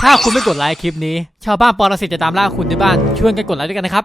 ถ้าคุณไม่กดไลค์คลิปนี้ ชาวบ้านปรสิตจะตามล่าคุณในบ้าน ช่วยกันกดไลค์ด้วยกันนะครับ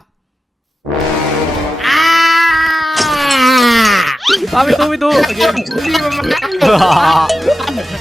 มาไปตู้ไปตู้โอเค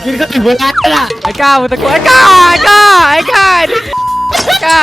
กินก็ถึงเวลาแล้วล่ะไอ้ก้ามันตะโกนไอ้ก้าไอ้ก้าไอ้ก้าไอ้ ก้า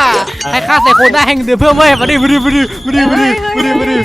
ให้ค่าใส่คนได้ให้เงินเดือนเพิ่มเว้ยมาดิมาดิมาดิมาดิมาดิมาดิมาดิ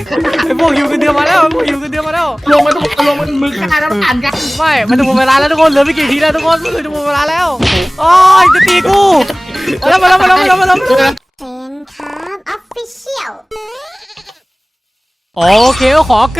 ไอ้พวกอยู่เงินเดือนมาแล้วไอ้พวกอยู่เงินเดือนมาแล้วลงมาต้องลงมามือฆ่าแล้วผ่านกันไม่มันจะหมดเวลาแล้วทุกคนเหลือไม่กี่ทีแล้วทุกคนมันจะหมดเวลาแล้วโอ้ยจะตีกูมาแล้วมาแล้วมาแล้วมาแล้วมาแล้วเฟนครับออฟฟิเชียล โอเคก็ขอก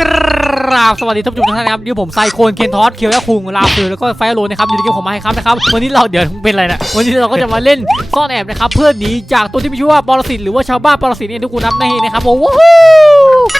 ราบสวัสดีท่านผู้ชมทุกท่านนะครับนี่ผมไซโคนเคนทอสเคียวและคุงลาฟือแล้วก็ไฟโรนนะครับอยู่ในเกมของไม้ครับนะครับวันนี้เราเดี๋ยวเป็นอะไรนะวันนี้เราก็จะมาเล่นซ่อนแอบนะครับเพื่อหนีจากตัวที่มีชื่อว่าปรสิตหรือว่าชาวบ้านปรสิตเนี่ยทุกคนนับในนะครับโอ้โห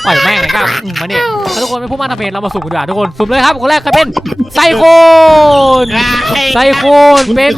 ปล่อยแม่งนะครับอืมมาเนี่ยถ้าทุกคนไม่พูดมาทำเพลเรามาสุ่มกันดีกว่าทุกคนสุ่มเลยครับคนแรกใครเป็นไซโคนไซโคนเป็น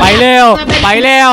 ไปเร็วไปเร็ว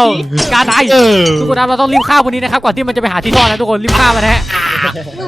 การตายเออ ทุกคนนะเราต้องรีบฆ่าวันนี้นะครับก่อนที่มันจะไปหาที่ซ่อนนะทุกคนรีบฆ่ามันนะฮะ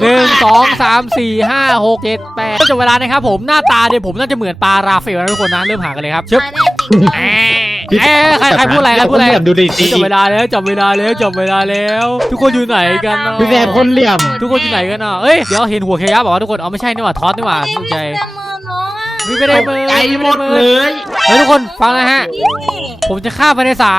หนึ่งสองสามสี่ห้าหกเจ็ดแปดจบเวลานะครับผมหน้าตาเนี่ยผมน่าจะเหมือนปลาราเฟลนะทุกคนนะเริ่มหากันเลยครับชึบ มาแน่จริง เอ๊ะเอ๊ะใครใครพูดอะไรใครพูดอะไรดูดิสิจบเวลาแล้วจบเวลาแล้วจบเวลาแล้ว ทุกคนอยู่ไหนกันเนาะพี่แซมคนเหลี่ยม ทุกคนอยู่ไหนกันเนาะเอ้ยเดี๋ยวเห็นหัวเคยับบอกว่าทุกคนเอาไม่ใช่นี่หว่าทอสนี่หว่าตกใจแต่มือน้องอะไม่ได้มือใจหมดเลยเฮ้ยทุกคนฟังนะฮะพี่ผมจะฆ่าภายในสา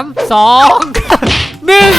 มสองหนึ่ง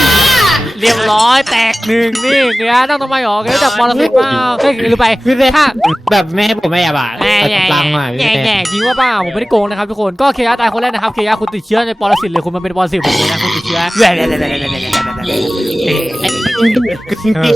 เรียบร้อยแตกหนึ่งนี่เนี่ยนั่งทำไมหรอแกรู้จักบอลสิบเปล่าเฮ้ยหรือไปพี่แซมถ้าแบบแม่ให้ผมไม่อยากบาดแง่แง่ตังค์มาพี่แง่แซมแง่จริงว่าเปล่าผมไม่ได้โกงนะครับทุกคนก็เคยาตายคนแรกนะครับเคยาคุณติดเชื้อในปรสิตเลยคุณมันเป็นปรสิตผมเลยนะคุณติดเชื้อ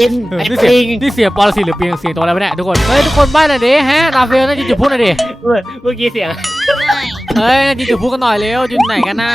กินไอ้นี่เสียปิงงนี่เสียงปรสิตหรือเปียงเสียงตัวอะไรวะเนี่ยทุกคนเฮ้ยทุกคนบ้านหน่อยดิฮะลาเฟลน่าจะจุดพูดหน่อยดิเมื่อกี้เสียง เฮ้ยจะจุดพูดกันหน่อยเร็วอยู่ไหนกันน่ะ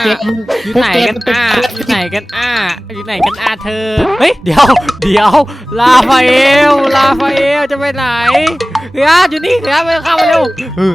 อยู่ไหนกันอะอยู่ไหนกันอะอยู่ไหนกันอะเธอ เฮ้ยเดี๋ยวเดี๋ยวลาฟาเอลลาฟาเอลจะไปไหนเฮียอยู่นี่เฮียไปเข้ามาเร็ว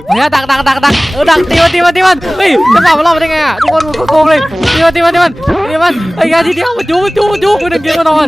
เฮียดักดักดักดักเออดักตีมันตีมันตีมันเฮ้ยจะฝ่ามันรอดมาได้ไงอะทุกคนมันโกงเลยตีมันตีมันตีมันตีมันไอ้ยาทีเดียวมันจูมันจูมันจูมันดึงเกมมานอน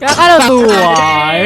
แกฆ่าเราสวย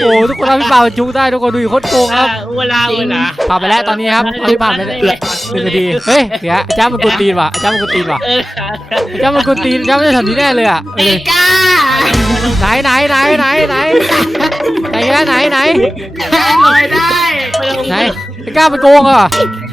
โอ้ทุกคนรับพี่เปาจูได้ทุกคนดูโคตรโกงครับเวลาเวลาผ่านไปแล้วตอนนี้ครับพี่ผ่านไปแล้วหนึ่งนาทีเฮ้ยเฮียจ้ามันกดตีนว่ะจ้ามันกดตีนว่ะเออเจ้ามันกวนตีนเจ้าไม่ได้ทำนี้แน่เลยอะเออก้าไหนไหนไหนไหนไหนไหนไหนไหนลอยได้ไหนไอ้ก้าวมันโกงอะ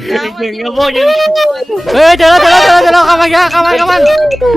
หนึ่งกระโปงยังเฮ้ยเจอแล้วเจอแล้วเจอแล้วเจอแล้วเข้ามาเข้ามาเข้ามา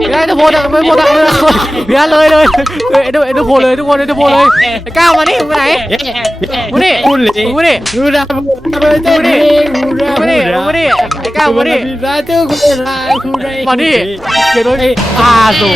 เฮ้ยเอ็นโพดักไม่โพดักเลยเบียเลยเลยเฮ้ยเอ็นเอ็นโพเลยทุกคนเอ็นโพเลยไอ้ก้าวมานี่มึงไปไหนเย้เย้มึงนี่พูดเลยมึงมานี่ดูนะพูดนะพูดนะมึงมานี่มานี่ไอ้ก้าวมานี่ได้เจอคุณได้คุณได้มานี่เดี๋ยวโดนอ่าสวย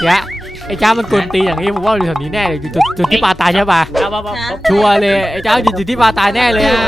เดี๋ยวไอ้เจ้ามันกวนตีนอย่างนี้ผมว่าอยู่แถวนี้แน่เลยอยู่จุดจุดที่ปลาตายใช่ป่ะเอามาชัวร์เลยไอ้เจ้าอยู่จุดที่ปลาตายแน่เลยอะ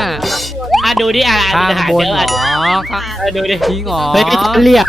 อะดูดิอะข้างหาบนเจอเหรอะอข้างดูดิจริงเหรอเฮ้ยพี่เหลี่ยม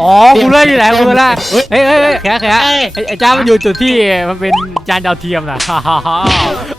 อ๋อกูเลยอยู่ไหนกูเลยเฮ้ยเฮ้ยเฮ้ยแค่แค่ไอ้ไอ้เจ้ามันอยู่จุดที่มันเป็นจานดาวเทียมนะ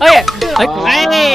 เฮ้ยเฮ้ย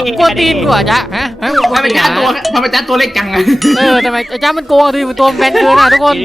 ไอ้กวนตีนกูอะจ๊ะฮะฮะกวนทำไมตีนจ้าตัวอะทำไมจ้าตัวเล็กจังอะเออทำไมไอ้เจ้ามันโกงอะดูมันตัวมันแบนเกินอะทุกคน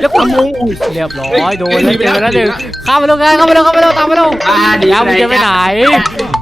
แล้วกูมุงเรียบร้อยโดนแล้วเจอแล้วหนึ่งข้ามไปลงกันเข้าไปลงเข้าไปลงตามไปลงอ่าดีเจ้ามึงจะไปไหน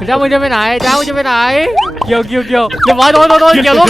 เจ้ามึงจะไปไหนเจ้ามึงจะไปไหนเกี่ยวเกี่ยวเกี่ยวเรียบร้อยโดนโดนโดนเกี่ยวลูก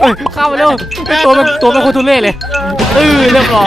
เฮ้ยเข้ามาเร็วตัวมันตัวมันโคตรทุเล่เลยเออเรียบร้อ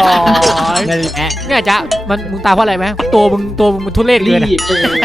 ยนั่นแหละเนี่ยจ๊ะมันมึงตายเพราะอะไรไหมตัวมึงตัวมึงมันทุเล่เกินอะ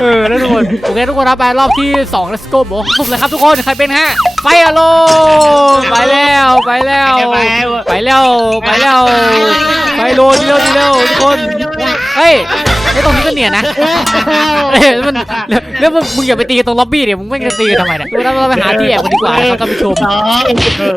เออแล้วทุกคน โอเค ทุกคนรับไปรอบที่ 2 let's go โบสุดเลยครับทุกคน ใครเป็นฮะไปอะโลไปแล้วไปแล้ว ไปแล้ว ไปแล้ว ไปโลดีเร็วดีเร็วทุกคน เฮ้ยไอ้ตรงนี้ก็เนียนนะเฮ้ยแล้วมันแล้วมึงมึงอย่าไปตีกันตรงล็อบบี้เดี๋ยวมึงไม่จะตีกันทำไมเนี่ยเราเราไปหาที่แอบกันดีกว่านะครับท่านผู้ชม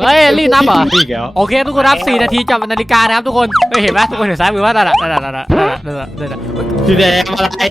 เฮ้ยรีบนับเหรอพี่แก้วโอเค ทุกคนรับ4นาทีจับนาฬิกานะครับทุกคนเฮ้ยเห็นไหมทุกคนเห็นซ้ายมือว่านั่นแหละนั่นแหละนั่นแหละนั่นแหละนั่นแหละพี่แซมอะไรไอ้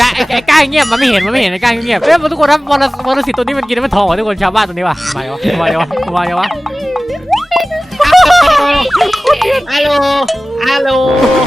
ก้าไอ้ไอ้ก้าเงียบมันไม่เห็นมันไม่เห็นไอ้ก้าเงียบเฮ้ยทุกคนรับวรวรสิทธิ์ตัวนี้มันกินแล้วมันทองเหรอทุกคนชาวบ้านตัวนี้วะทำไมวะทำไมวะทำไมวะ ฮัลโหลฮัลโหล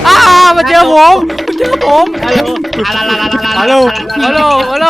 อ้ามาเจอผมมาเจอผมฮัลโหลฮัลโหลฮัลโหลฮัลโหลฮัลโหล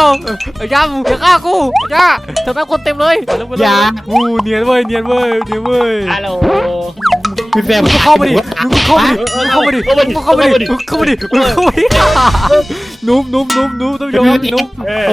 ไอ้ย่ามึงจะฆ่ากูไอ้ย่าทำไมคนเต็มเลยมาเร็วมาเร็วอู้เนียนเว้ยเนียนเว้ยเนียนเว้ยฮัลโหล พพี่แซมมึงก็เข้ามาดิมึงก็เข้ามาดิมึงก็เข้ามาดิมึงก็เข้ามาดิมึงก็เข้ามาดิมึงก็เข้ามาดินุ่มนุ่มนุ่มนุ่มต้องยอมรับนุ่มเออ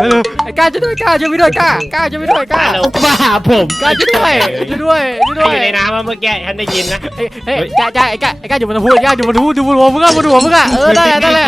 เออไอ้ก้าจะด้วยก้าจะไม่ด้วยก้าก้าจะไม่ด้วยก้ามาหาผมก้าจะด้วยจะด้วยจะด้วยอยู่ในน้ำเมื่อกี้ฉันได้ยินนะเฮ้ยเฮ้ยก้าก้าไอ้ก้าไอ้ก้าอยู่บนพูดก้าอยู่บนพูดอยู่บนหัวมึงอะบนหัวมึงอะเออได้แหละได้แหละ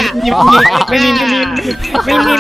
ไม่มีไม่มีไม่มี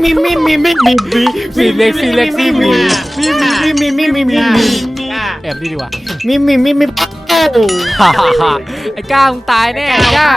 ไม่มีไม่มีไม่มีไม่มีสี่เล็กสี่เล็กสี่มีมีมีมีมีมีมีมี แอบดีดีกว่ามีมีมีมีโอ้ฮ่าฮ่าฮ่าไอ้ก้ามึงตายแน่ไอ้ก้า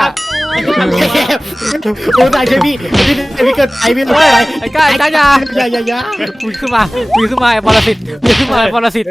โอ้ตายใช่พี่พี่พี่เกิดไปพี่เฮ้ยไอ้ก้าไอ้ก้าอย่าอย่าอย่าอย่าคุยขึ้นมาคุยขึ้นมาไอ้ปรสิตคุยขึ้นมาไอ้ปรสิต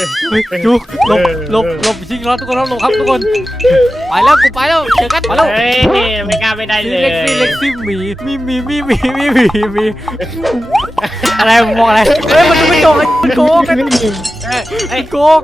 จุกหลบหลบหลบชิงร้อนทุกคนหลบครับทุกคนไปแล้วกูไปแล้วเจอกันไปแล้วเฮ้ยไม่กล้าไม่ได้เลยเล็กซี่เล็กซี่หมีมีมีมีมีมีมีมีอะไรมึงมองอะไรเฮ้ยมันจะไม่โกงไอ้โกงไอ้ไอ้โกง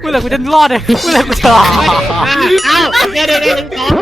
เมื่อไหร่กูจะรอดเนี่ยเมื่อไหร่กูจะอ้าวเดี๋ยวเดี๋ยวเดี๋ยวสอง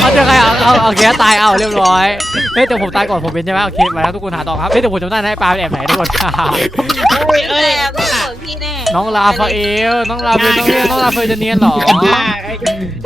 เอาเจอใครเอาเอาโอเคตายเอาเรียบร้อยเฮ้ยแต่ผมตายก่อนผมเป็นใช่ไหมโอเคมาแล้วทุกคนหาต่อครับเฮ้ยแต่ผมจำได้นะไอ้ปลาเป็นแอบไหนทุกคนเอ้ยเอ้ยไม่ของพี่แน่น้องลาฟาเอลน้องลาเฟลน้องน้องลาเฟลจะเนียนหรอ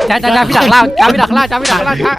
จ้าจ้าจ้าพี่ดักล่าจ้าพี่ดักล่าจ้าพี่ดักล่าจ้า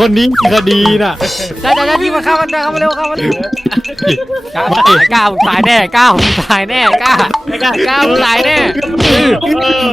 คนนี้คดีน่ะจ้าจ้าจ้าพี่มาเข้ามันเข้ามาเร็วเข้ามาเร็วก้าวก้าวตายแน่ก้าวตายแน่ก้าวก้าวตายแน่เออ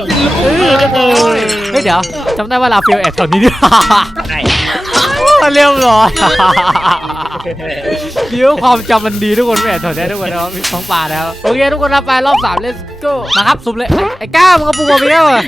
เฮ้ยเดี๋ยวจำได้ว่าลาฟิลแอบแถวนี้ด้วย เรียบร้อยเดี๋ยวความจำมันดีทุกคนไม่แอบแถวนี้ทุกคนนะครับท้องป่าแล้วโอเคทุกคนรับไปรอบสาม let's go มาครับสุ่มเลยไอ้ก้าวมึงเอาปูมาไปแล้วเหรอ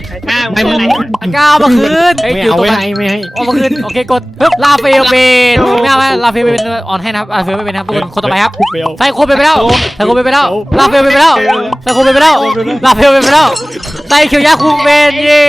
ไม่ไม่ไอ้ก้าวเอามาคืนไอ้ไม่จิ๋วเอาตัวไม่มันให้ไม่ให้เอามาคืนโอเคกดฮึบลาเฟลเป็นไม่เอาไหมลาเฟลเป็นออนให้นะครับลาเฟลไม่เป็นนะครับทุกคนคนต่อไปครับ เบลใส่โคไปไปแล้วใส่โคไปไปแล้ว ลาเฟลไปไปแล้วใส่โคไปไปแล้ว ลาเฟลไปไปแล้วใส่เขียวยาคุมเป็นเย้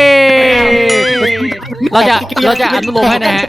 เราจะ เราจะอนุโลมให้นะฮะ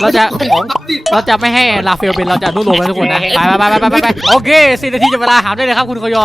เราจะเราจะไม่ให้ลาเฟลเป็นเราจะอนุโลมให้ทุกคนนะไปไปไปไปไปไปโอเคสี่นาทีจะเวลาหามได้เลยครับคุณคยอ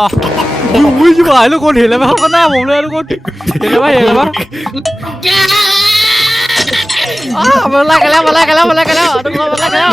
อุ้ยชิบหายทุกคนเห็นแล้วไหมครับข้างหน้าผมเลยทุกคนเห็นแล้วไหมเห็นแล้วไหมอ้าวมันไล่กันแล้วมันไล่กันแล้วมันไล่กันแล้วทุกคนมันไล่กันแล้ว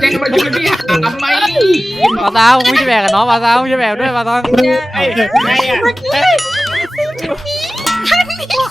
แกมาช่วยพี่หาทำไมปาตาไม่ใช่แบกกันเนาะปาตาไม่ใช่แบกด้วยปาตาไอ้ไอ้อะ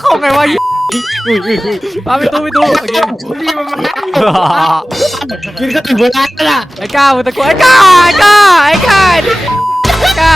เข้าไงวะ ปาไปตู้ไปตู้โอเคพี่มันมากินก็ถึงเวลาแล้วล่ะไอ้ก้ามึงตะโกนไอ้ก้าไอ้ก้าไอ้ก้าไอ้ก้า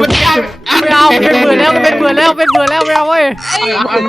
มันยาก ไม่เอาเป็นเบื่อแล้วเป็นเบื่อแล้วเป็นเบื่อแล้วไม่เอาเว้ย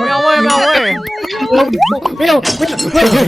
ไม่เอาเว้ยไม่เอาเว้ยไม่เอาไม่เอาไม่เอา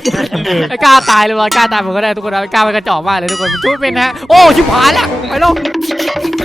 ไอ้ก้าตายเลยว่ะก้าตายผมก็ได้ทุกคนนะไอ้ก้ามันกระจอกมากเลยทุกคนมันช่วยเป็นนะโอ้ชิบหายแล้วไปแล้ว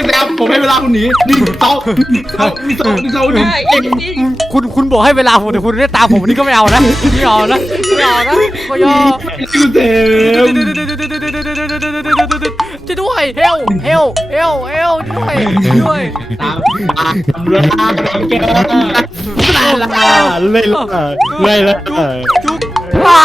แล้วผมให้เวลาคุณหนีนี่โต๊ะโต๊ะนี่โต๊ะนี่โต๊ะนี่คุณคุณบอกให้เวลาผมแต่คุณได้ตามผมนี่ก็ไม่เอานะไม่เอานะไม่เอานะก็ยอกูเต็มช่วยด้วยเฮลเฮลเฮลเฮลช่วยด้วยตามเรือแกตายละเลยละเลยละจุก ว้า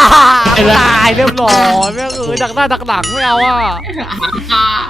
ตายเรียบร้อยแม่งเออดักหน้าดักหลังไม่เอาอะ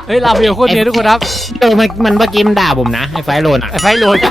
เฮ้ยลาเบียโคตรเนียนทุกคนครับเออมันมันเมื่อกี้มันด่าผมนะไอ้ไฟโลนอะไอ้ไฟโลนไอ้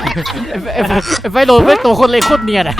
ไอ้ไฟโลนไม่ตัวคนเลยโคตรเนียนอะ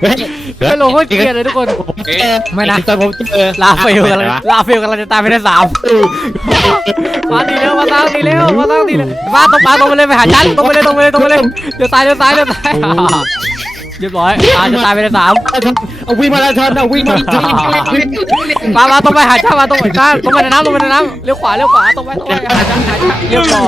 เฮ้ยไฟโลนโคตรเนียนเลยทุกคนไม่นะตอนผมเจอลาเฟลกันเลยลาเฟลกันเลยจะตายไปได้สามมาดีเร็วมาตั้งดีเร็วมาตั้งดีเร็วมาตรงมาตรงไปเลยไปหาจันตรงไปเลยตรงไปเลยตรงไปเลยเดี๋ยวตายเดี๋ยวตายเดี๋ยวตาย เรียบร้อยอาจะตายไปได้สามเอาวิ่งมาแล้วทอนเอาวิ่งมาทอนมามาตรงไปหาจ้ามาตรงไปจ้าตรงไปในน้ำตรงไปในน้ำเลี้ยวขวาเลี้ยวขวาตรงไปตรงไปหาจ้าหาจ้าเรียบร้อ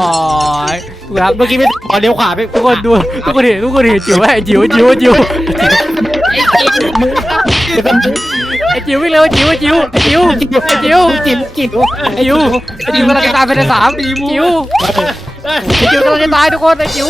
ยดูครับเมื่อกี้ไม่ขอเลี้ยวขวาไปทุกคนดูทุกคนเห็นทุกคนเห็นจิ๋วไหมไอ้จิ๋วจิ๋วจิ๋วไอ้จิ๋ววิ่งเร็วไอ้จิ๋วไอ้จิ๋วไอ้จิ๋วไอ้จิ๋วจิ๋วจิ๋วไอ้จิ๋วไอ้จิ๋วกำลังจะตายไปในสามจิ๋วไอ้ จิ๋วกำลังจะตายทุกคนไอ้จิ๋ว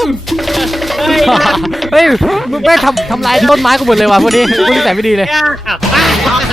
เฮ้ยมึงไม่ทำทำลายต้นไม้กูหมดเลยว่ะพวกนี้พวกนี้ใส่ไม่ดีเลย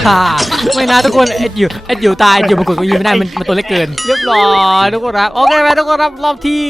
ฮ่าไม่นะทุกคนไอ้จิ๋วไอ้จิ๋วตายไอ้จิ๋วมันกดกูยิงไม่ได้มันมันตัวเล็กเกิน เรียบร้อยทุกคนครับโอเคไปทุกคนครับรอบที่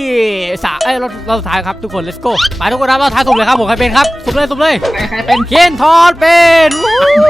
สามเอ้ยรอบรอบสุดท้ายครับทุกคน let's go ไปทุกคนครับรอบท้ายสุ่มเลยครับผมใครเป็นครับสุ่มเลยสุ่มเลยใครเป็นเคนทอดเป็นวู้ไป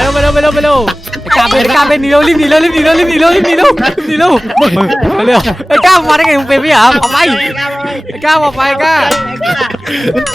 เร็วไปเร็วไปเร็วไปเร็วไอ้กาเป็นไอ้กาเป็นหนีเร็วรีบหนีเร็วรีบหนีเร็วรีบหนีเร็วรีบหนีเร็วรีบหนีเร็วไปเร็วไอ้กามาได้ไงมึงเป็นไม่เหรอเอาไปไอ้กาเอาไปกา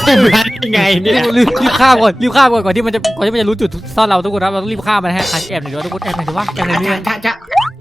ผมมาได้ไงรีเนี่ยบรีบรีบฆ่าก่อนรีบฆ่าก่อนก่อนที่มันจะก่อนที่มันจะรู้จุดซ่อนเราทุกคนครับเราต้องรีบฆ่ามันนะฮะอะแอบหน่อยดีกว่าทุกคนแอบหน่อยดีว่าแอบหน่อยดีจะจะ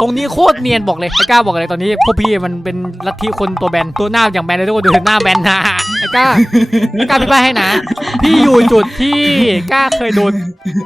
ตรงนี้โคตรเนียนบอกเลยไอ้ก้าบอกเลยตอนนี้พวกพี่มันเป็นลัทธิคนตัวแบนตัวหน้าอย่างแบนเลยทุกคนดูหน้าแบนนะไอ้ก้าไอ้ก้าพี่ป้าให้นะพี่อยู่จุดที่ก้าเคยโดน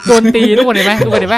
โดนตีทุกคนเห็นไหมทุกคนเห็นไหม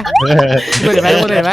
ทุกคนเห็นไหมทุกคนเห็นไหม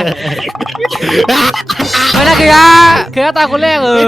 ไม่น่าคือยาคือยาตาคนแรกเออ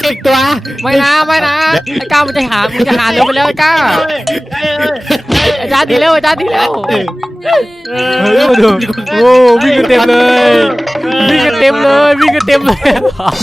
เก่งตัวไม่นะไม่นะไอ้ก้ามันจะหามันจะหาเร็วไปแล้วไอ้ก้าอาจารย์ดีแล้วอาจารย์ดีแล้ว เฮ้ยมาดูโอ้วิ่งกันเต็มเลยวิ่งกันเต็มเลยวิ่งกันเต็มเลย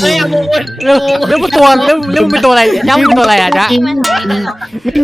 เฮ้ยมึงแล้วแล้วมันตัวแล้วแล้วมันเป็นตัวอะไรย้ำมันเป็นตัวอะไรอะจ๊ะ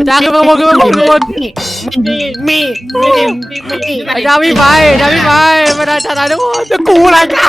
จ๊ะขึ้นมาข้างบนขึ้นมาข้างบนขึ้นมาข้างบนมีมีมีมีไอ้จ้าวิ่งไปจ้าวิ่งไปไม่ได้จ้าได้ทุกคนจะกูอะไรจ้า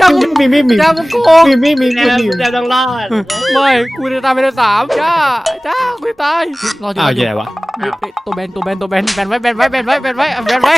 จ้ามึงมีมีมีจ้ามึงโกงมีมีมีแกมีจะต้องรอดไม่กูจะตายไปได้สามจ้าจ้ากูจะตายรอจุดอ้าวยังไงวะตัวแบนตัวแบนตัวแบนแบนไว้แบนไว้แบนไว้แบนไว้แบนไว้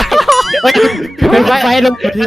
เป็นไฟลงที่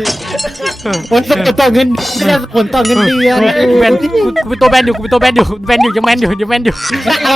ผลต่อเงินไม่ได้ผลต่อเงินเดือนแบนกูกูเป็นตัวแบนอยู่กูเป็นตัวแบนอยู่แบนอยู่ยังแบนอยู่ยังแบนอยู่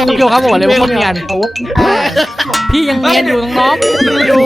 พี่โยครับบอกเลยว่าโคตรเนียนพี่ยังเนียนอยู่น้องๆพี่อยู่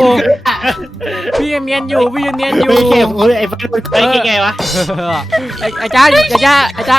พี่ยังเนียนอยู่พี่ยังเนียนอยู่ไม่เก่งโอ้ยไอ้ไฟเฮ้ยไงวะไอ้ไอ้จ้าไอ้จ้าไอ้จ้า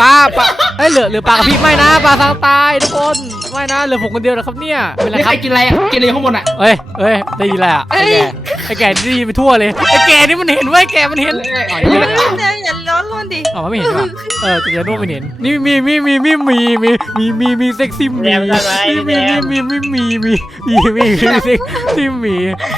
ปลาปลาเอ้ยเหลือเหลือปลากับพี่ไม่นะปลาทางตายทุกคน ไม่นะเหลือผมคนเดียวนะครับเนี่ยเป็นไรนี่คใครัรบกินอะไรอะกินอะไรข้างบนอะเอ้ยเอ้ยได้ยินแล้วไอ้แก่ไอ้แก่ได้ยินไปทั่วเลยไอ้แก่นี่มันเห็นเว้ยแก่มันเห็นอ๋อยังไม่อย่าร้อ นร้อนดิอ๋อไม่เห็นว่ะเออแต่จะนู่นไม่เห็นนี่มีมีมีมีมีมีมีมีมีเซ็กซี่มีมีมีมีมีมีมีมีมีมีเซ็กซี่มี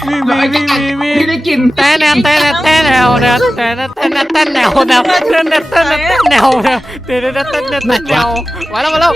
มีมีมีมีมีไม่ได้กินแต่แนวแต่แนวแต่แนวนะแต่แนวแต่แนวแต่แนวแนวแต่แนวแต่แนวแต่แนวแนวแต่แนวแต่แนวแต่แนวมาแล้วมาแล้ว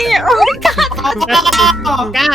กล้า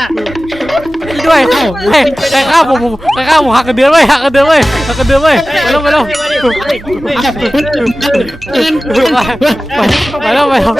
นี่ด้วยเฮ้ยแต่ข้าผมผมแต่ข้าผมหักกันเดือนไว้หักกันเดือนไว้หักกันเดือนไว้มาแล้วมาแล้วมาแล้วมาแล้ว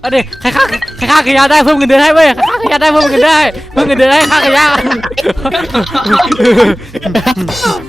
เอาดิใครฆ่าใครฆ่าขยะได้เพิ่มเงินเดือนให้เว้ยใครฆ่าขยะได้เพิ่มเงินได้เพิ่มเงินเดือนให้ฆ่าขยะ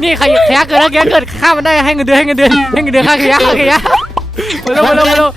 นี่ใครขยะเกิดแล้วขยะเกิดฆ่ามันได้ให้เงินเดือนให้เงินเดือนให้เงินเดือนฆ่าขยะฆ่าขยะ มาแล้วมาแล้ว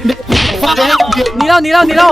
มาแล้วหนี่เล่าหนี่เล่าหนี่เล่า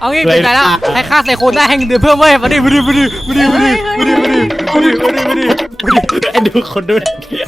เอางี้เป็นไงล่ะใครฆ่าใส่คนได้ให้เงินเดือนเพิ่มเว้ยมาดิมาดิมาดิมาดิมาดิมาดิมาดิมาดิมาดิมาดิมาดิไอ้ดูคนดู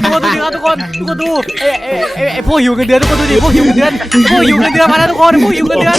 ทุกคนดูดิครับทุกคนทุกคนดูไอ้ไอ้ไอ้ไอ้พวกหิวเงินเดือนทุกคนดูดิพวกหิวเงินเดือนพวกหิวเงินเดือนมาแล้วทุกคนพวกหิวเงินเดือน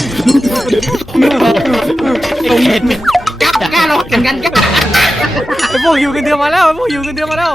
กล้ากล้าเราแข่งกันกล้า ไอ้พวกหิวเงินเดือนมาแล้วไอ้พวกหิวเงินเดือนมาแล้ว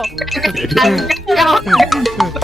กล้าเรา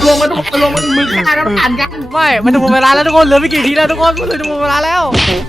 รวมมันต้องรวมมันมือกล้าแล้วผ่านกันไม่มันจะหมดเวลาแล้วทุกคนเหลือไม่กี่ทีแล้วทุกคนมันจะหมดเวลาแล้ว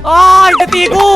โอ้ยจะตีกู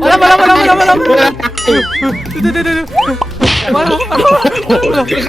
มาแล้วมาแล้วมาแล้วมาแล้วมาแล้วมาแล้วมาแล้ว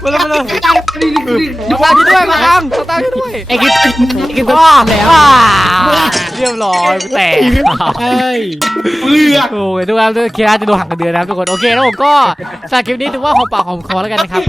มาแล้วมาแล้วมาแล้วกล้าดีดีดีตามอยู่ด้วยมาครับตามอยู่ด้วยไอ้กินไอ้กินตัวว้าแล้วว้าเรียบร้อยแตกใช่เปลือกโอ้ยทุกคนเคลียร์จะโดนหักกันเดือนนะครับทุกคนโอเคแล้วผมก็สำหรับคลิปนี้ถือว่าหอมปากหอมคอแล้วกันนะครับ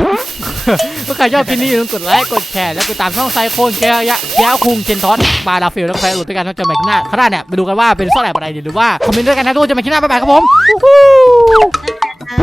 ถ้าใครชอบคลิปนี้อย่าลืมกดไลค์กดแชร์แล้วกดตามช่องไซโคนแกยะแกคุงเจนทอสบาร์ดาฟิลแล้วก็แฟร์หลุดด้วยกันแล้วเจอกันใหม่คลิปหน้าข้างหน้าเนี่ยมาดูกันว่าเป็นซ่อนแอบอะไรหรือว่าคอมเมนต์ด้วยกันนะทุกคนเจอกันใหม่คลิปหน้าบ๊ายบายครับผม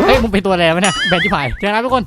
เฮ้ยมึงเป็นตัวอะไรวะเนี่ยแบนที่ผ่ายเจอกันนะทุกคน